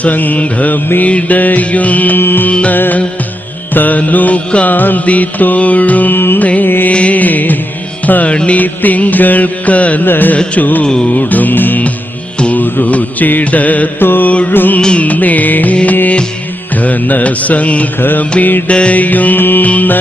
ഘനസംഘമിടയുന്ന തനു കാന്തി തോഴുന്നേ. അണി തിങ്കൾ കല ചൂടും പുരുചിട ഘനസംഘമിടയുന്ന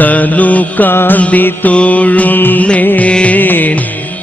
തനു കാന്തി തോഴുന്നേ.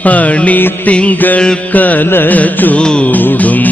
അണി തിങ്കൾ കല ചൂടും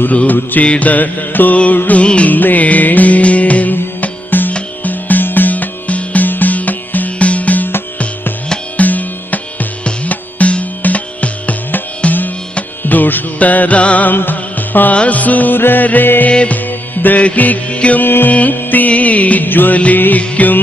പുരുചിട തൊഴുന്നേ ദുഷ്ടരാം ആസുരരെ ദഹിക്കും തീ ജ്വലിക്കും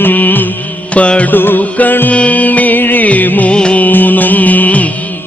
പടുകൺമിഴി മൂന്നും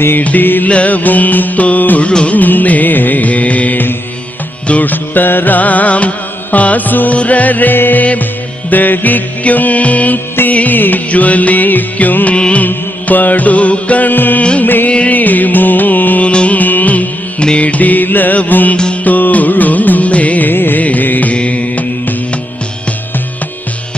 നിടിലവും തോഴുന്നേ ദുഷ്ടരാം അസുരരെ ദഹിക്കും തീ ജ്വലിക്കും പടുകൺമിഴി മൂന്നും നിടിലവും തൊഴുന്നേ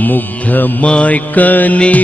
മുഗ്ധമായി കനിവോടെ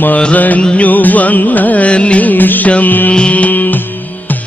മറഞ്ഞു വന്ന നിമിഷം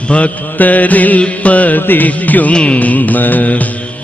ഭക്തരിൽ പതിക്കുന്ന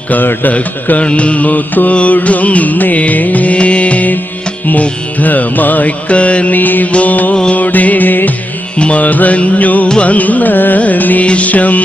കടക്കണ്ണു തോഴുന്നേ മുഗ്ധമായി കനിവോടെ മറഞ്ഞു വന്ന നിശം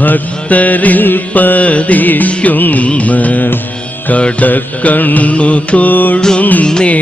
ഭക്തരിൽ പതിക്കുന്ന കടക്കണ്ണു തോഴുന്നേ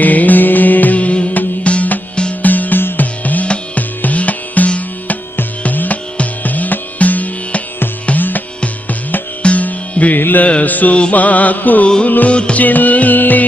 വിലസുമാക്കൂനു ചില്ലി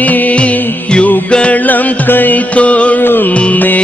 യുഗളം കൈത്തോഴുന്നേ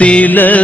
തിലസുമരുചിവെന്ന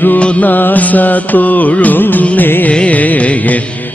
തിരുനാസ തോഴുന്നേ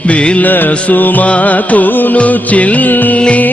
വിലസുമാക്കൂനു ചില്ലി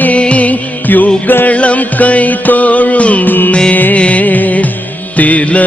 യുഗളം കൈത്തോഴുന്നേ തിലസുമരുചിവെന്ന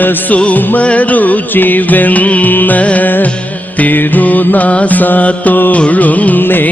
തിരുനാസ തോഴുന്നേ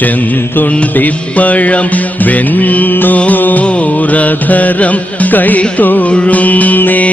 ചെന്തുണ്ടിപ്പഴം വെണ്ണൂരധരം കൈതൊഴുന്നേ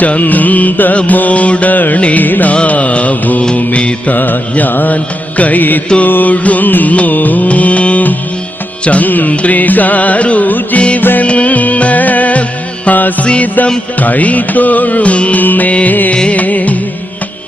ചന്തമോടണിനാവുമിത ഞാൻ കൈതൊഴുന്നു ചന്ദ്രികാരുജീവന്ന ഹസിതം കൈതൊഴുന്നേ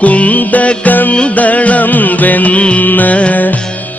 കുന്തകന്തളം വെന്ന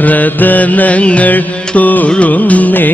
രതനങ്ങൾ തൊഴുന്നേ.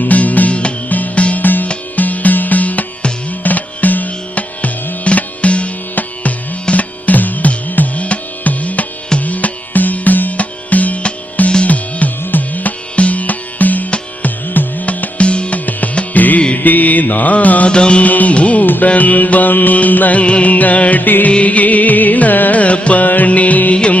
പണിയും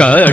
കഠിനമോടെഴുന്ന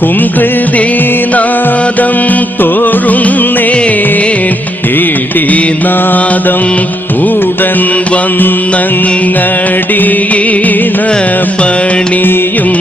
കുംകൃതിനാദം തോഴുന്നേ ഇടിനാദം ഉടൻ വന്നങ്ങടിയീണ പണിയും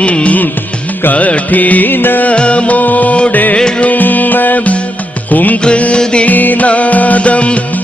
കഠിനമോടെഴുന്ന കുംകൃതിനാദം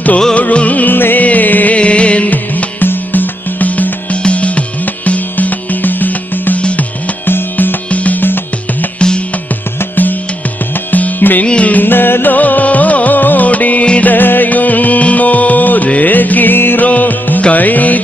തോഴുന്നേൻ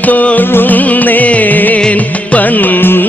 തൊഴുന്നേൻ പന്നഗരചിതം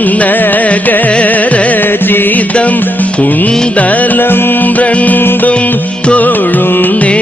കുണ്ടലം രണ്ടും തൊഴുന്നേ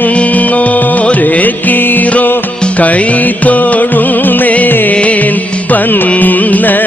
മിന്നലോടിടയുന്നോരേ കീറോ കൈ തൊഴുന്നേൻ പന്നകരചിതം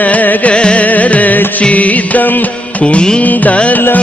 കുണ്ടലം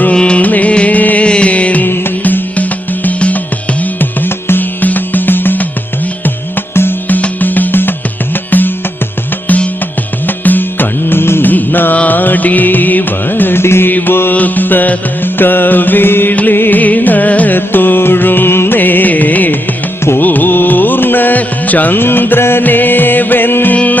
ചന്ദ്രനെ വെന്ന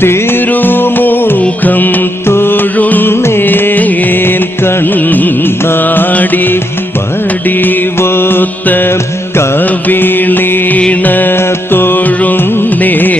തിരുമുഖം തൊഴുന്നേൻ കണ്ണാടി വടിവൊത്ത കവിളീണ തൊഴുന്നേൻ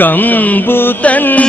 കമ്പുതന്നണി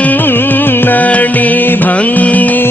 ഭംഗി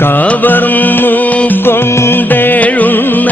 കവർന്നു കൊണ്ടേഴുന്ന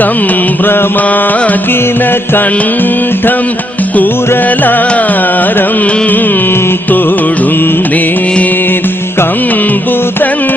കമ്പ്രമാകിന കണ്ഠം കുരലാരം തൊഴുന്നേ കമ്പുതന്നണി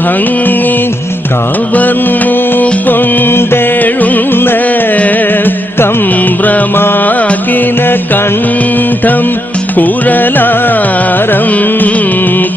ഭംഗി കവർന്നു കൊണ്ടേഴുന്ന കമ്പ്രമാകിന കണ്ഠം കുരലാരം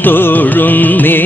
തൊഴുന്നേ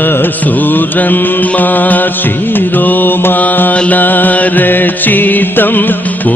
അസുരന്മാർ ശിരോമാലരചിതം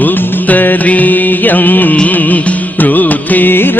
ഉത്തരീയം രുധിരമോടണിഞ്ഞ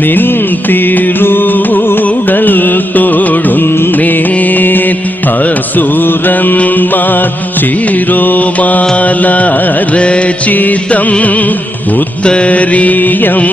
നിൻ തിരുടൽ തൊഴുന്നേ അസുരന്മാർ ശിരോമാലാരചിതം ഉത്തരീയം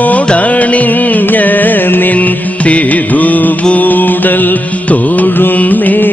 രുധിരമോടണിഞ്ഞ നിൻ തിരുവൂടൽ തൊഴുന്നേ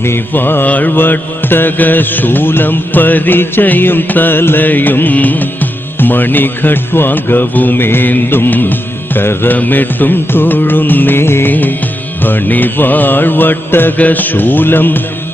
മണിവാഴ്വട്ടക ശൂലം പരിചയം തലയും മണിഘട്വാംഗവുമേന്തും കരമെട്ടും തൊഴുന്നേ മണിവാഴ്വട്ടക ശൂലം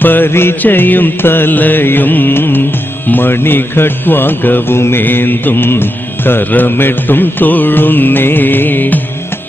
പരിചയം തലയും മണിഘട്വാംഗവുമേന്തും കരമെട്ടും തൊഴുന്നേ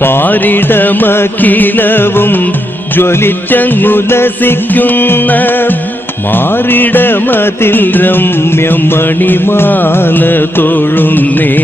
പാരിടമഖിലവും ജ്വലിച്ചങ്ങുലസിക്കുന്ന മാറിടമതിൽ രമ്യമണിമാല തൊഴുന്നേ.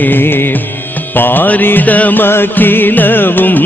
പാരിടമഖിലവും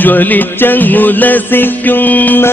ജ്വലിച്ചങ്ങുലസിക്കുന്ന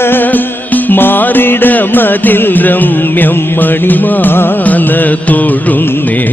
മാറിടമതിൽ രമ്യം മണിമാല തൊഴുന്നേ.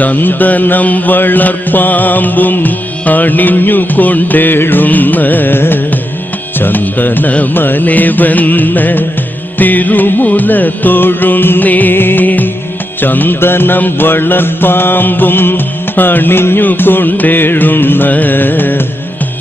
ചന്ദനം വളർപ്പാമ്പും അണിഞ്ഞുകൊണ്ടെഴുന്ന ചന്ദനമലവെന്ന തിരുമുല തൊഴുന്നേ. ചന്ദനം വളർപ്പാമ്പും അണിഞ്ഞുകൊണ്ടെഴുന്ന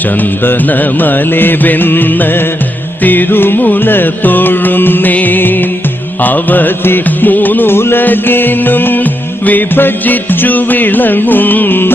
ചന്ദനമലവെന്ന തിരുമുല തൊഴുന്നേ. അവധി മൂന്നുലകിനും വിഭജിച്ചു വിളങ്ങുന്ന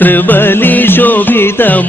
ത്രിബലി ശോഭിതമായൊരു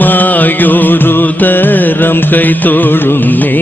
തരം കൈതൊഴുന്നേ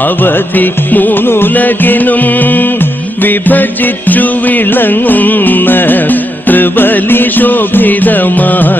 അവധി മൂന്നുലകിനും വിഭജിച്ചു വിളങ്ങുന്ന ത്രിബലി ശോഭിതമായൊരു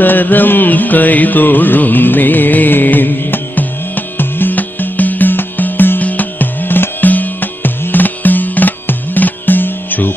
തരം കൈതൊഴുന്നേ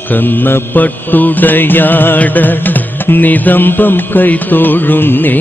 ചുകന്ന പട്ടുടയാട നിതംബം കൈത്തോഴുന്നേ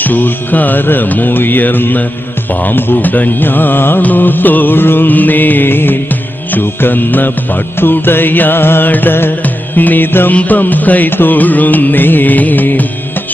ശൂൽക്കാരമുയർന്ന പാമ്പുടഞ്ഞാണു തൊഴുന്നേ. ചുകന്ന പട്ടുടയാട നിതംബം കൈതൊഴുന്നേ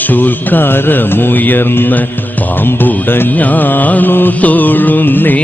ശൂൽക്കാരമുയർന്ന പാമ്പുടഞ്ഞാണു തൊഴുന്നേ.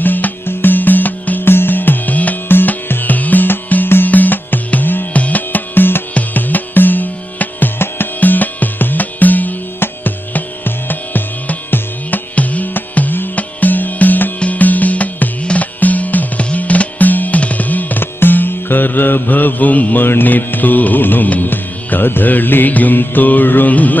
തൊഴുന്ന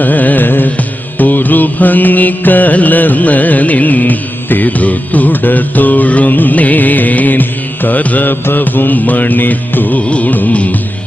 ഒരു ഭംഗി കലർന്ന നിൻ തിരുതുട തൊഴുന്നേൻ കരഭവും മണിത്തൂണും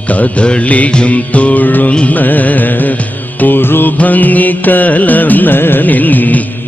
കദളിയും തൊഴുന്ന ഒരു ഭംഗി കലർന്ന നിൻ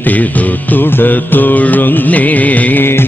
തിരുതുട തൊഴുന്നേൻ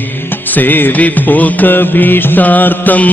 സേവിപ്പോക്കഭീഷ്ടാർത്ഥം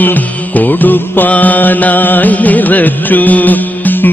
കൊടുപ്പാനായി നിറച്ചു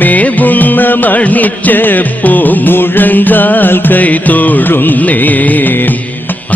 മേവുന്ന മണിച്ചപ്പോ മുഴങ്കാൽ കൈതൊഴുന്നേൻ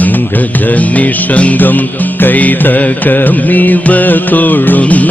അംഗജനിഷംഗം കൈതകമിവ തൊഴുന്ന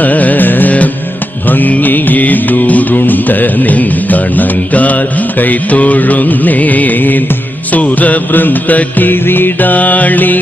ഭംഗിയിലൂരുണ്ട നിൻ കണങ്കാൽ കൈതൊഴുന്നേൻ സുരവൃന്ദ കിരീടാളി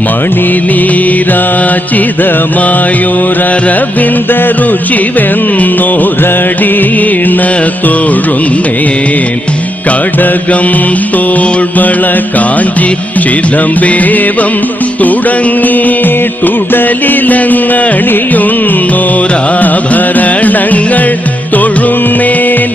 മണിനീരാചിതമായോരരവിന്ദ രുചിവെന്നോരടീണ തൊഴുന്നേൻ. കടകം തോൾവള കാഞ്ചി ചിലമ്പേവം തുടങ്ങിയിട്ടുടലിലങ്ങണിയുന്നോരാഭരണങ്ങൾ തൊഴുന്നേൻ.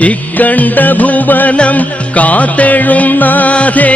ഇക്കണ്ട ഭുവനം കാത്തെഴുന്നാഥേ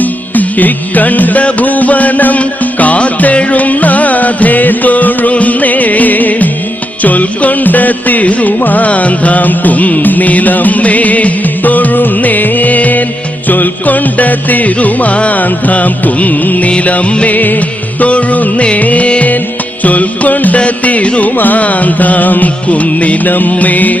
ചൊൽക്കൊണ്ട തിരുമാന്താം കുന്നിലമ്മേ തൊഴുന്നേൻ. ചൊൽക്കൊണ്ട തിരുമാന്താം കുന്നിലമ്മേ തൊഴുന്നേൻ. ചൊൽക്കൊണ്ട തിരുമാന്താം കുന്നിലമ്മേ.